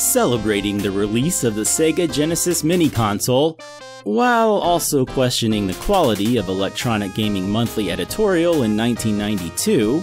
celebrating the release of the Sega Genesis mini console, while also questioning the quality of Electronic Gaming Monthly editorial in 1992.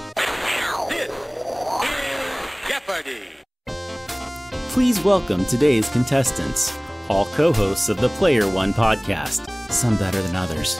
Please welcome today's contestants, all co hosts of the Player One podcast, some better than others.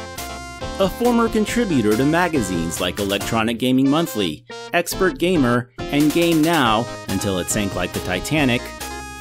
A former contributor to magazines like Electronic Gaming Monthly, Expert Gamer, and Game Now until it sank like the Titanic,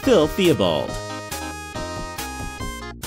Phil Theobald.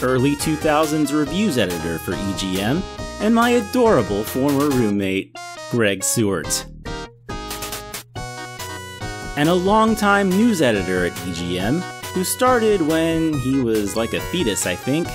Early 2000s reviews editor for EGM, and my adorable former roommate, Greg Sewart. And a longtime news editor at EGM, who started when he was like a fetus, I think,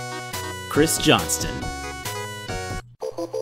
Chris Johnston.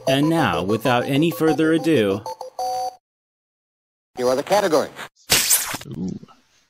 And now, without any further ado, Here are the categories.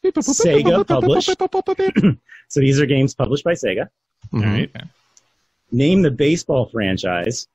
Sega published. so these are games published by Sega. All right. Name the baseball franchise.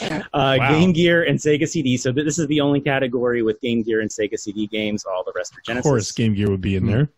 Uh, Wow. Game Gear and Sega CD. So th- this is the only category with Game Gear and Sega CD games. All the rest are Genesis. Of course, Game Gear would be in there.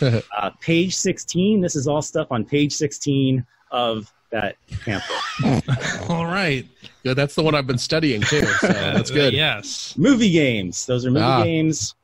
Uh, page 16. This is all stuff on page 16 of that pamphlet. All right. Good. That's the one I've been studying too. So that's good. yes. movie games. Those are movie Ah. games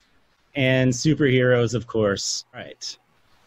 and superheroes, of course. Right.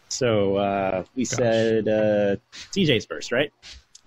So uh, we Gosh. said uh, TJ's first, right?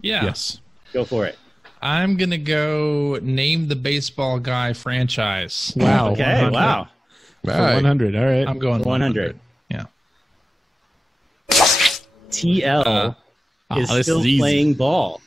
Yeah. Yes. Go for it. I'm gonna go name the baseball guy franchise. Wow. Okay. 100. Wow. For All right. 100. All right. I'm going 100. 100. Yeah. TL Uh, is this still is playing ball.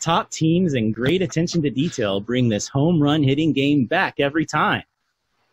Top teams and great attention to detail bring this home run hitting game back every time.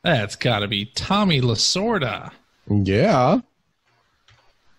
That's got to be Tommy Lasorda. Yeah.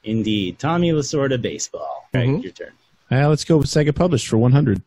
Indeed. Tommy Lasorda baseball. Greg, Mhm. your turn. Uh, let's go with Sega published for 100.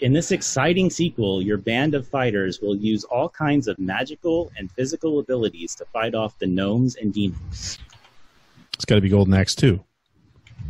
In this exciting sequel, your band of fighters will use all kinds of magical and physical abilities to fight off the gnomes and demons. It's got to be Golden Axe 2.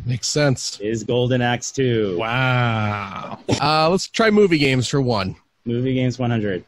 Makes sense. Is Golden Axe 2. Wow. Uh, let's try movie games for one. Movie Games 100.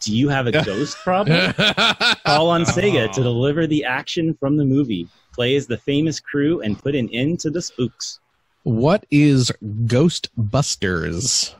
Do you have a ghost problem? Call on Sega to oh. deliver the action from the movie. Play as the famous crew and put an end to the spooks. what is Ghostbusters?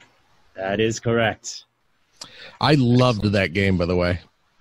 That is correct. I loved that game, by the way.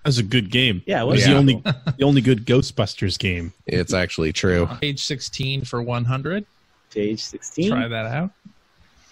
That was a good game. Yeah, It what was Yeah. the only the only good Ghostbusters game. It's actually true. Page 16 for 100. Page 16. Try that out.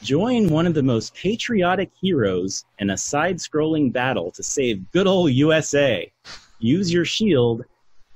Join one of the most patriotic heroes in a side scrolling battle to save good old USA. Use your shield.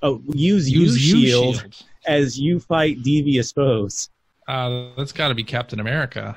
Oh, use, use you shield, as you fight devious foes. Uh, that's got to be Captain America.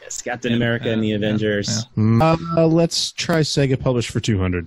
Yes, Captain Yeah, America and the yeah, Avengers. yeah. Uh, let's try Sega published for 200.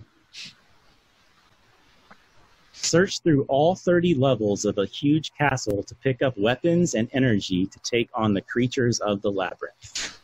Search through all 30 levels of a huge castle to pick up weapons and energy to take on the creatures of the labyrinth.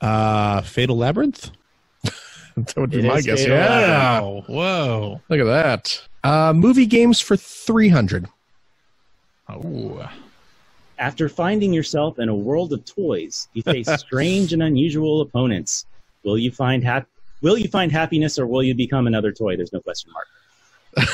Uh, Fatal Labyrinth? That would be It my guess. Fatal Yeah. Wow. Whoa. Look at that. Uh, movie games for 300. Oh. After finding yourself in a world of toys, you face strange and unusual opponents. Will you find hap- Will you find happiness or will you become another toy? There's no question mark.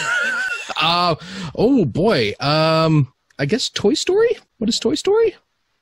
Uh, oh, boy. Um, I guess Toy Story? What is Toy Story?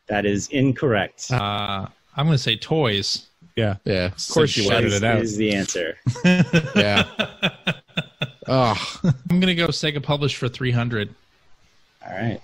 That is incorrect. Uh, I'm going to say toys. Yeah. Yeah. Of course you That shouted it out. is the answer. Yeah. oh, I'm going to go Sega published for 300. All right.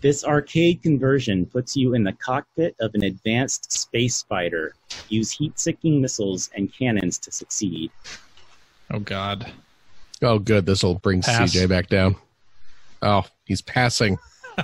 This arcade conversion puts you in the cockpit of an advanced space fighter. Use heat-seeking missiles and cannons to succeed. Oh, God. oh, good. This will bring Pass. CJ back down. Oh, he's passing.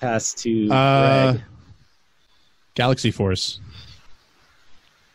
Pass to Uh, Greg. Galaxy Force.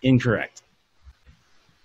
Incorrect.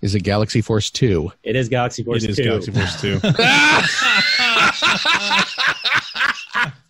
Is it Galaxy Force 2? It is Galaxy Force it is 2. Galaxy Force 2.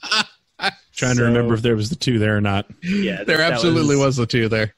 Trying to remember if there was the two there or not. Yeah, There that absolutely was the two there.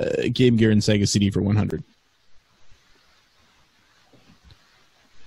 Uh, Game Gear and Sega CD for 100.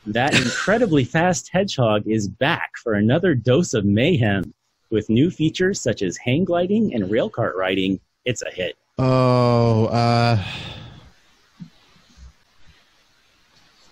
That incredibly fast hedgehog is back for another dose of mayhem. With new features such as hang gliding and railcart riding, it's a hit. Oh, uh,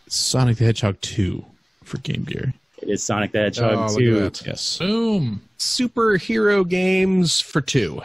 Sonic the Hedgehog 2 for Game Gear. It is Sonic the Oh, Hedgehog look 2. at that. Yes. Boom. Superhero games for two.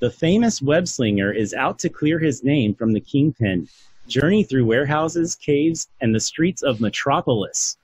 The famous web slinger is out to clear his name from the kingpin. Journey through warehouses, caves, and the streets of Metropolis.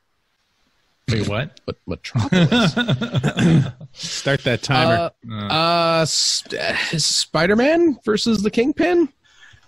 Wait, what? But Metropolis. Start that timer. uh, uh, Sp- Spider Man versus the Kingpin.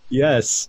Yes,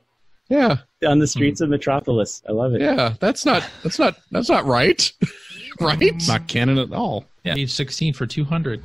Yeah, on the streets of Metropolis. I love it. yeah. That's not. That's not. That's not right. right. Not canon at all. yeah, age 16 for 200.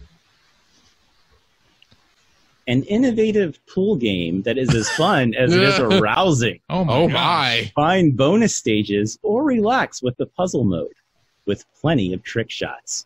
An innovative pool game that is as fun as it is arousing. Oh my Oh my. Find bonus stages or relax with the puzzle mode, with plenty of trick shots.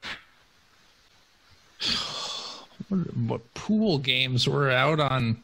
What, what pool games were out on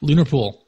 Lunar Pool?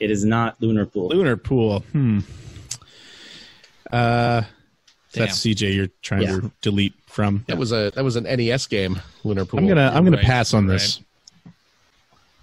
It is not Lunar Pool. Lunar Pool. Hmm. Uh, that's CJ. You're trying Yeah. to delete from. That was a that was an NES game. Lunar Pool. I'm gonna I'm gonna Right, pass on this.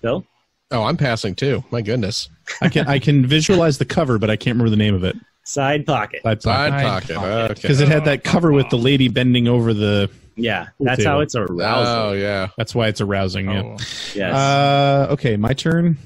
Phil? Oh, I'm passing too. My goodness. I can I can visualize the cover, but I can't remember the name of it. Side pocket. Side Side pocket. pocket. Okay. Because it had that cover with the lady bending over the. Yeah, that's table. how it's arousing. Oh yeah. That's why it's arousing. Yeah. Oh, yes. Uh, okay, my turn.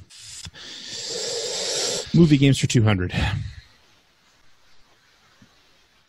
Movie games for 200.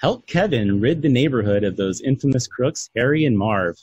Help Kevin rid the neighborhood of those infamous crooks, Harry and Marv.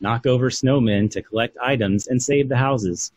Knock over snowmen to collect items and save the houses.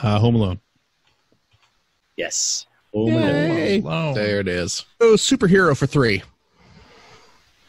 Uh, Home Alone. Yes. Home Alone. Yay. Alone. There it is. Oh, superhero for three.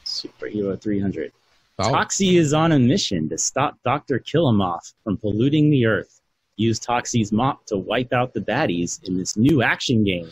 Superhero 300. Oh, Toxie is on a mission to stop Dr. Killemoff from polluting the earth. Use Toxie's mop to wipe out the baddies in this new action game.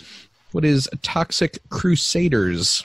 what is Toxic Crusaders?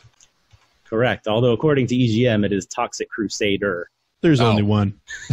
Correct. Although, according to EGM, it is Toxic Crusader. There's Oh. only one.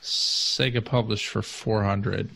Sega published for 400.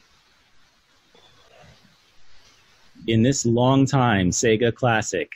In this long time Sega classic,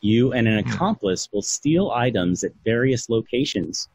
you and an hmm. accomplice will steal items at various locations.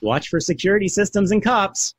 Watch for security systems and cops.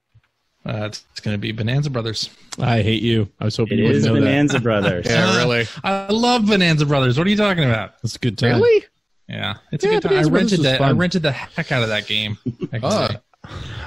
Uh, it's going to be Bonanza Brothers. I hate you. I was hoping It you wouldn't is know Bonanza Brothers. Yeah, really. I love Bonanza Brothers. What are you talking about? It's a good time. Really? Yeah, it's Yeah, a good time. I Bonanza Brothers rented was that. I rented the heck out of that game. I can say.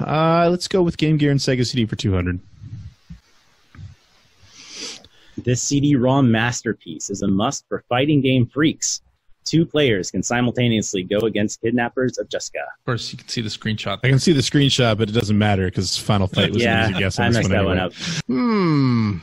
Uh, let's go with Game Gear and Sega CD for 200. This CD-ROM masterpiece is a must for fighting game freaks. Two players can simultaneously go against kidnappers of Jessica. Of course, you can see the screenshot. I can see the screenshot, but it doesn't matter because Final Fight was an easy guess on I this messed one that anyway. one up. Hmm.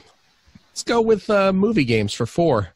Let's go with uh, movie games for four.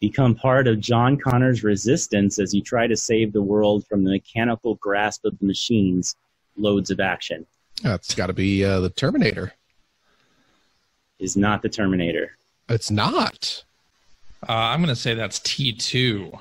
Become part of John Connor's resistance as you try to save the world from the mechanical grasp of the machines. Loads of action. That's got to be uh, the Terminator. Is not the Terminator. It's not. Uh, I'm going to say that's T2.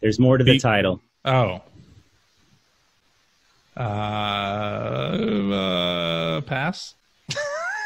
There's more to the title. Oh. Uh, uh, pass.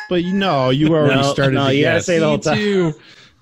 But you know, you already No, started no, to you gotta say the whole time. T2.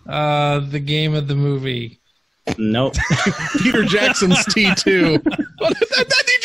Uh, the game of the movie. Nope. Peter Jackson's T2. Well, that, that, you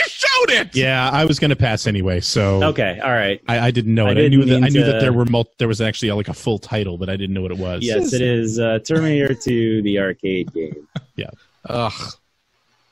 just it. Yeah, I was going to pass anyway, so Okay. All right. I, I didn't know I it. I, knew didn't that I knew to- that there were mul- there was actually like a full title, but I didn't know what it was. Yes, it is uh, Terminator 2, the arcade game. Yeah. Ugh.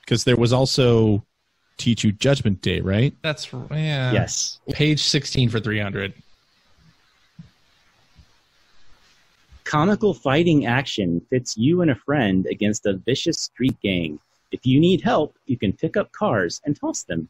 because there was also T2 Judgment Day, right? That's yeah. Yes. Page 16 for 300. Comical fighting action fits you and a friend against a vicious street gang. If you need help, you can pick up cars and toss them.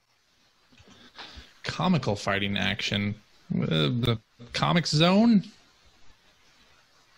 Comical fighting action. Uh, the Comic Zone.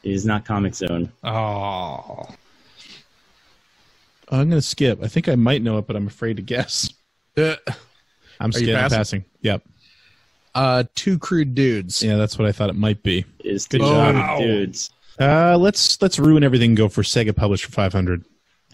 It is not Comic Zone. Oh, I'm going to skip. I think I might know it, but I'm afraid to guess. Uh, I'm Are you passing? passing. Yep. uh, two crude dudes. Yeah, that's what I thought it might be. It is Good two job. Dudes. Uh, let's let's ruin everything. and Go for Sega published for 500.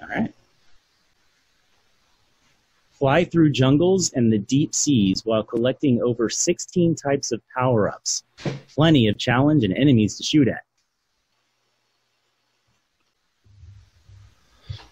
All right. Fly through jungles and the deep seas while collecting over 16 types of power ups. Plenty of challenge and enemies to shoot at.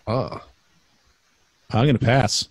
Oh. I'm going to pass.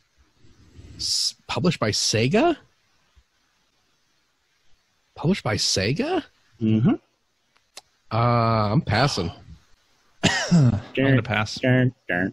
S- published by Sega? Published by Sega? Mm-hmm. Uh, I'm passing. I'm gonna pass. Dun, dun.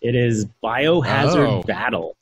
It is Biohazard Oh. Battle.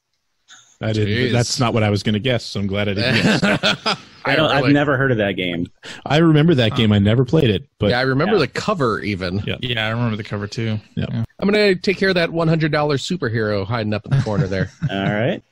I didn't. Jeez. That's not what I was going to guess. So I'm glad I didn't. guess. I don't. I've really. never heard of that game. I remember that game. I never played it, but yeah, I remember Yeah. the cover even. Yeah. Yeah, I remember the cover too. Yeah. I'm gonna take care of that $100 superhero hiding up in the corner there. All right.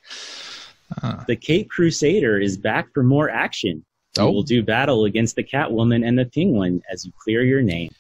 Uh, The Cape Crusader is back for more action. You Oh. will do battle against the Catwoman and the Penguin as you clear your name.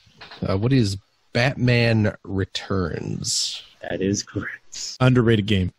Uh, what is Batman Returns? That is correct. underrated game.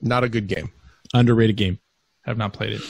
Not a good game. Underrated game. have not played it.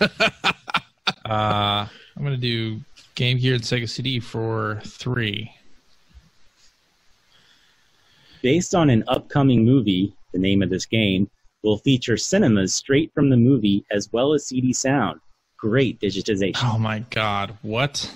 uh, I'm gonna do Game Gear and Sega CD for three. Based on an upcoming movie, the name of this game will feature cinemas straight from the movie as well as CD sound. Great digitization. Oh my god, what?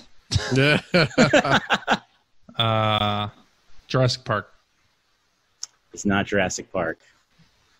Uh, Jurassic Park. It's not Jurassic Park.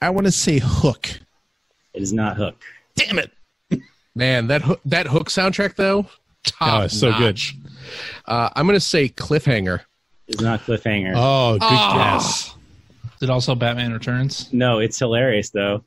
I want to say Hook. It is not Hook. Damn it! Man, that hook, that hook soundtrack though, top Oh, it's so good. notch. Uh, I'm gonna say cliffhanger. It's not Cliffhanger. Oh, good Oh. guess. Is it also Batman Returns? No, it's hilarious though.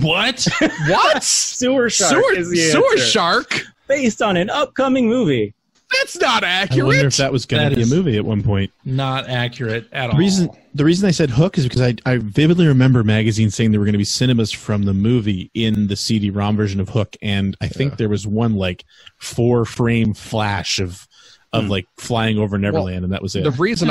What? What? Sewer Shark sewer, is the sewer shark? Based on an upcoming movie. That's not accurate. I wonder if that was going to be a movie at one point. Not accurate at The all. reason the reason I said Hook is because I, I vividly remember magazines saying there were going to be cinemas from the movie in the CD-ROM version of Hook, and I think there was one like four frame flash of of hmm. like flying over Neverland, and that was it. the reason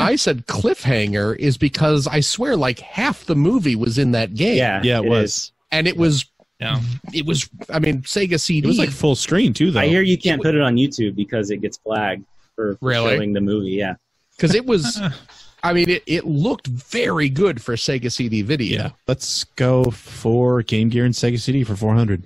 I said cliffhanger is because I swear, like half the movie was in that game. Yeah, Yeah, it was. is. and it was, Yeah. it was. I mean, Sega CD. it was like full screen too, though. I hear you can't put it on YouTube because it gets flagged for, for Really? showing the movie. Yeah. because it was. I mean, it, it looked very good for Sega CD video. yeah, let's go for Game Gear and Sega CD for four hundred.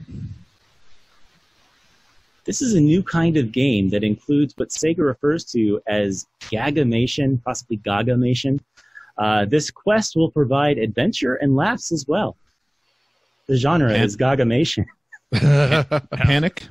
This is a new kind of game that includes what Sega refers to as gagamation, possibly gagamation. Uh, this quest will provide adventure and laughs as well. The genre And- is gagamation. Panic.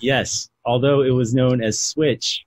Yes, although it was known as Switch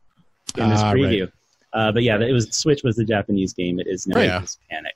in this Ah, preview. Uh, but yeah, it was Switch was the Japanese game. It is known Right. as Panic.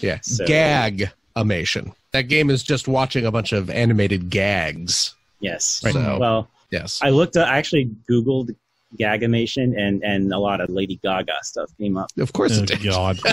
yeah, So- gag amation. That game is just watching a bunch of animated gags. Yes. Right. So- Well, Yes. I looked. Up, I actually Googled gagamation, and and a lot of Lady Gaga stuff came up. of course Oh it did. God!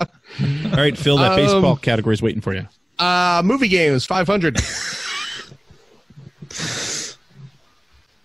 All right, Phil, that Um, baseball category is waiting for you. Uh, movie games, 500.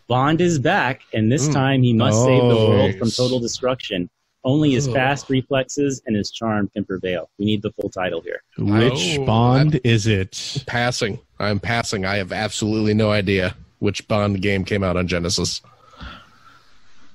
Bond is back, and this Mm. time he must save the Oh. world from total destruction. Only his Oh. fast reflexes and his charm can prevail. We need the full title here. Which Oh, Bond is it? passing. I'm passing. I have absolutely no idea which Bond game came out on Genesis.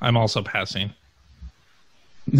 I'm also passing.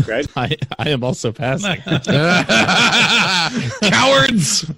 Greg? I, I am also passing. Cowards!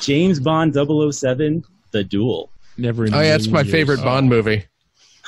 James Bond 007, The Duel. Never. In Oh, yeah, that's my million favorite years. Bond movie.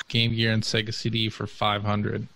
Game Gear and Sega CD for 500.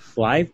Fly,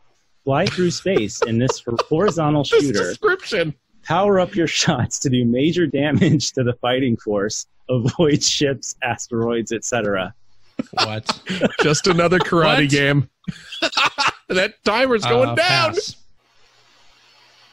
fly through space in this horizontal This shooter. description. Power up your shots to do major damage to the fighting force. Avoid ships, asteroids, etc. What? Just another karate What? game. that timer's going Uh, down. pass.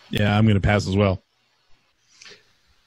Yeah, I'm going to pass as well.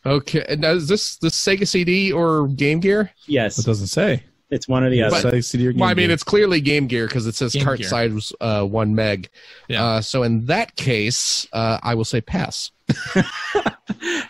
Okay, now is this the Sega CD or Game Gear? Yes, It doesn't say. It's one or the other. Sega CD or Game Well, I mean, Gear. it's clearly Game Gear because it says Game cart Gear. size uh, one meg. Yeah. Uh, so in that case, uh, I will say pass.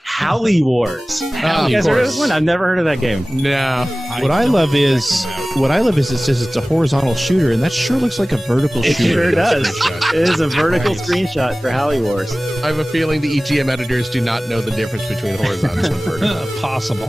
Halley Wars. Oh, you guys heard of this one? I've never heard of that game. No. what I love is what I love is it says it's a horizontal shooter, and that sure looks like a vertical It shooter. sure does. It is a vertical Nice. screenshot for Halley Wars. I have a feeling the EGM editors do not know the difference between horizontal and vertical. Possible.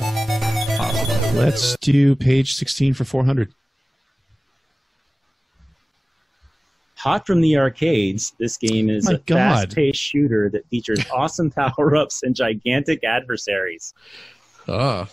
Possible. Let's do page 16 for 400. Hot from the arcades, this game is My a God. fast-paced shooter that features awesome power-ups and gigantic adversaries. Oh,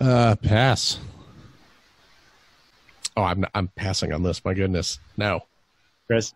Uh, pass. oh, I'm I'm passing on this. My goodness, no. Chris,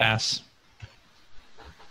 Pass.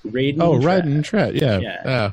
Raiden. Oh, and Ride Track. and Tret. Yeah. Yeah. Yeah.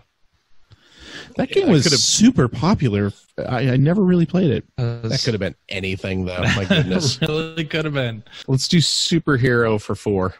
That game I was could've- super popular. I, I never really played it. That could have been anything, though. My goodness. really could have been. Let's do superhero for four.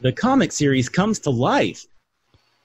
The comic series comes to life.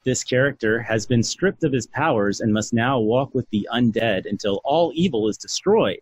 This character has been stripped of his powers and must now walk with the undead until all evil is destroyed.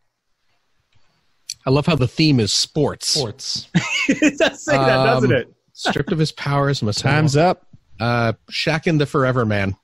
I love how the theme is sports. Sports. it does say that, doesn't Um, it? Stripped of his powers, must Time's up. Uh, Chakan the Forever Man.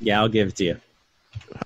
Yeah, I'll give it to you.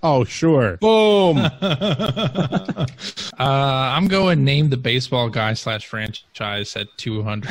Oh, sure. Boom. uh, I'm going name the baseball guy slash franchise at 200.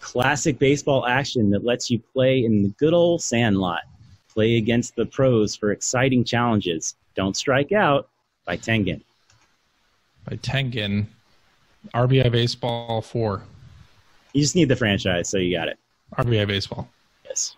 Classic baseball action that lets you play in the good old sandlot. Play against the pros for exciting challenges. Don't strike out by Tengen. By Tengen. RBI Baseball 4. You just need the franchise, so you got it. RBI Baseball. Yes.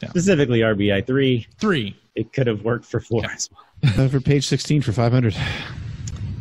Yeah. Specifically RBI 3. 3. It could have worked for 4 as well. Uh, for page 16 for 500.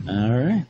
All right.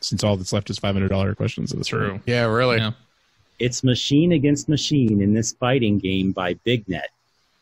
Since all that's left is $500 questions. That's True. yeah, really. Yeah. It's machine against machine in this fighting game by BigNet.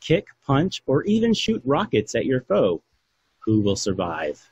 Kick, punch, or even shoot rockets at your foe. Who will survive?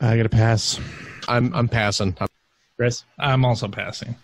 I got to pass. I'm I'm passing. I'm- Chris? I'm also passing.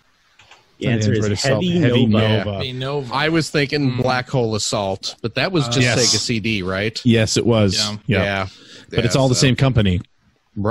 The answer Android is Heavy, Heavy Nova. Nova. Be Nova. I was thinking Hmm. Black Hole Assault, but that was just Yes. Sega CD, right? Yes, it was. Yeah. Yeah. But it's Yeah, all the same company.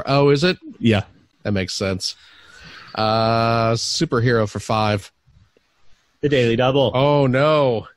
Oh, is it? Yeah. That makes sense. Uh, superhero for five. The Daily Double. Oh no,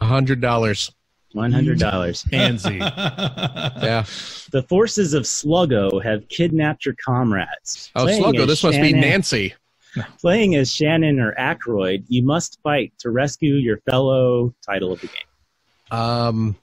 a hundred dollars. $100. Pansy. Yeah. the forces of Sluggo have kidnapped your comrades. Oh, Playing Sluggo, as this must be Nancy. Playing as Shannon or Ackroyd, you must fight to rescue your fellow title of the game. Um,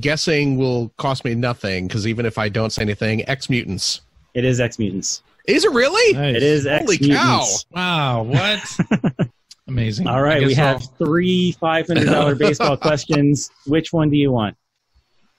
guessing will cost me nothing because even if I don't say anything, X Mutants. It is X Mutants. Is it really? Nice. It is X Holy Mutants. cow! wow, what? Amazing. All I right, we guess have three $500 baseball questions. Which one do you want?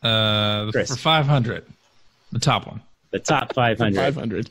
Uh, Chris. for 500. The top one. The top 500. 500.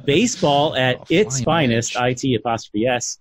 Baseball at Oh, its flying finest, IT apostrophe S.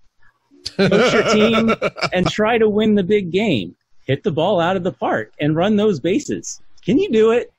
Coach your team and try to win the big game. Hit the ball out of the park and run those bases. Can you do it?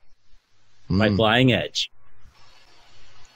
By Hmm. flying edge.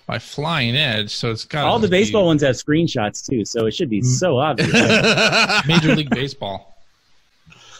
By Flying Edge, so it's got All the baseball ones have screenshots too, so it should be so obvious. Major League Baseball.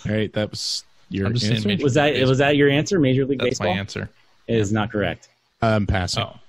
All right, that was your I'm just answer. Major was that League was that your answer? Major League That's Baseball my answer. It is not correct. I'm passing. Oh,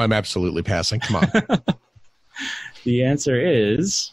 I'm absolutely passing. Come on. The answer is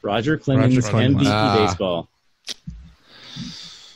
Roger Clemens Roger Clemens. MVP Ah. baseball.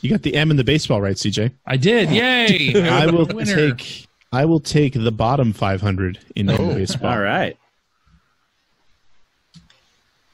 You got the M in the baseball right, CJ. I did. Yay! I will take I will take the bottom 500 in Oh. baseball. All right.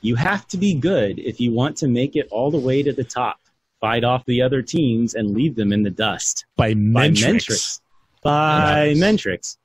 You have to be good if you want to make it all the way to the top. Fight off the other teams and leave them in the dust. By By Mentrix. Mentrix. By Mentrix.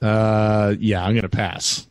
Uh, yeah, I'm gonna pass.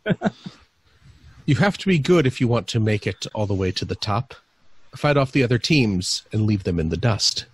you have to be good if you want to make it all the way to the top. Fight off the other teams and leave them in the dust.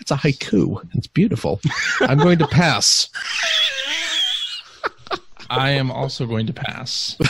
It's a haiku. It's beautiful. I'm going to pass. I am also going to pass.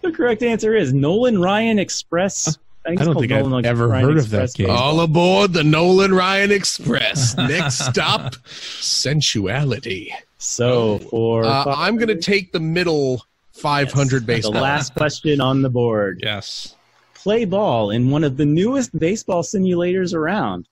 The correct answer is Nolan Ryan Express. I, think I don't called think I've Nolan ever Ryan heard of that game. All aboard the Nolan Ryan Express. Next stop, sensuality. So for Uh, I'm going to take the middle 500 the baseball. last question on the board. Yes. Play ball in one of the newest baseball simulators around.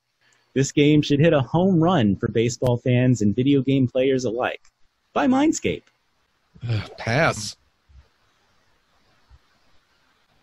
This game should hit a home run for baseball fans and video game players alike. By Mindscape. Pass.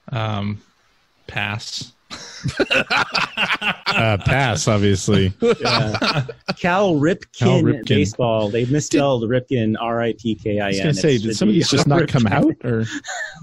Um, pass. Uh, pass, obviously. Yeah. Cal Ripkin, Cal Ripken. baseball. They misspelled Ripken R I P K I N. I was gonna say, did should some of these just not come out? Or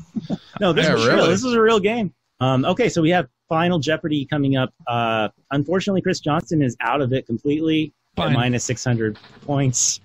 No, this Yeah, was real. This was a real game. Um, okay, so we have Final Jeopardy coming up. Uh, unfortunately, Chris Johnston is out of it completely. At minus 600 points.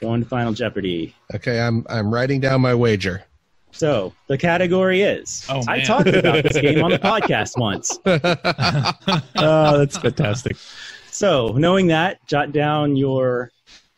Going to Final Jeopardy. Okay, I'm I'm writing down my wager. So the category is. Oh, I talked about this game on the podcast once. oh, that's fantastic. So knowing that, jot down your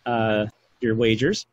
uh, your wagers.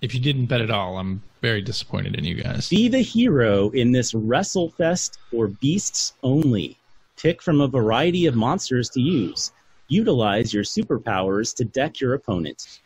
If you didn't bet at all, I'm very disappointed in you guys. Be the hero in this WrestleFest for beasts only. Pick from a variety of monsters to use. Utilize your superpowers to deck your opponent.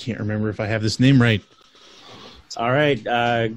Can't remember if I have this name right. All right, uh,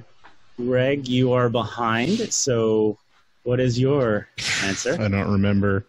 Greg, you are behind. So, what is your answer? I don't remember.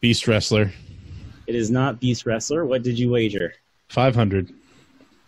Beast Wrestler. It is not Beast Wrestler. What did you wager? 500.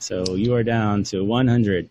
So you are down to 100,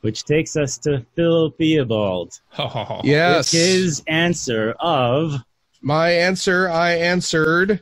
which takes us to Phil Theobald. Oh, Yes. With his answer of My answer, I answered.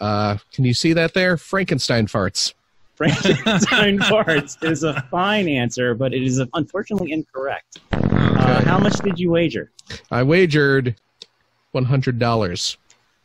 Uh, can you see that there? Frankenstein farts. Frankenstein parts is a fine answer, but it is unfortunately incorrect. Uh, how much did you wager? I wagered $100.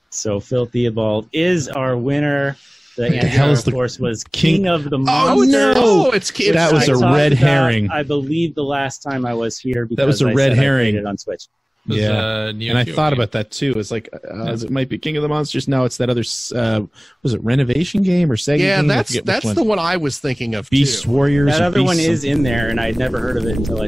So Phil Theobald is our winner. The the answer, hell is of the course, was king- King of the Monsters. Oh, Monsters. no! It's, it's That was I a talked red about, herring. I believe the last time I was here because was a I red herring. on Switch. Was, yeah. uh, and I thought game. about that too. It's like, uh, it might be King of the Monsters. Now it's that other, uh, was it Renovation game or Sega yeah, game? That's that's one. the one I was thinking of. Beast too. Warriors. That or other one is something. in there, and I'd never heard of it until I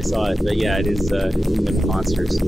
saw it. But yeah, it is uh, King of the Monsters.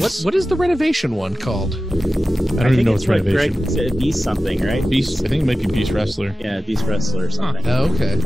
What what is the renovation one called? I I, don't even know it's it's what Renovation. Greg said, Beast something, right? Beast. I think it might be Beast Wrestler. Yeah, Beast Wrestler or something. Oh, okay.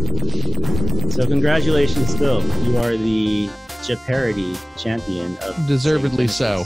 So congratulations, Phil. You are the Jeopardy champion of Deservedly so.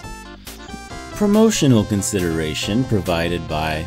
Promotional consideration provided by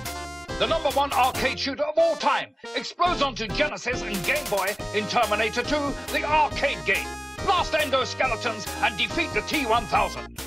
The number one arcade shooter of all time explodes onto Genesis and Game Boy in Terminator 2, the arcade game. Blast endoskeletons and defeat the T-1000.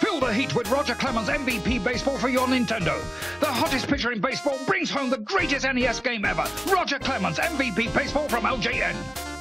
Feel the heat with Roger Clemens MVP Baseball for your Nintendo. The hottest pitcher in baseball brings home the greatest NES game ever. Roger Clemens MVP Baseball from LJN.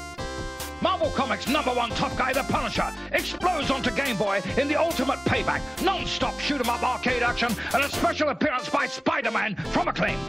Marvel Comics number one tough guy, the Punisher, explodes onto Game Boy in the ultimate payback, non-stop shoot 'em up arcade action, and a special appearance by Spider-Man from Acclaim.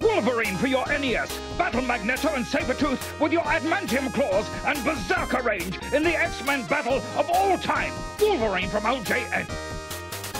Wolverine for your NES, Battle Magneto and Sabretooth with your Adamantium claws and Berserker range in the X-Men battle of all time. Wolverine from LJN.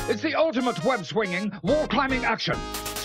It's the ultimate web-swinging, wall-climbing action.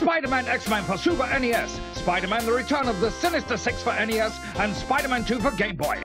Spider-Man X-Men for Super NES, Spider-Man The Return of the Sinister Six for NES, and Spider-Man 2 for Game Boy.